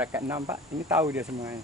Derakat 6 Pak. Ini tahu dia semuanya.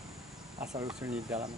Asal usulnya di dalam.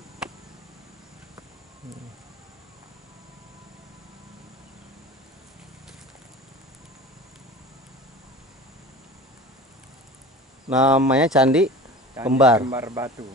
Namanya Candi Candi Kembar. Kembar batu.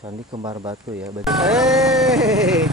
Candi Kembar Batu ya. Hey.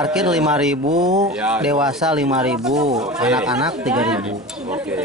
Parkir 5000, dewasa 5000, anak-anak 3000. Oke.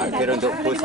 Parkir untuk bus.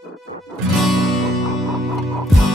Thank you.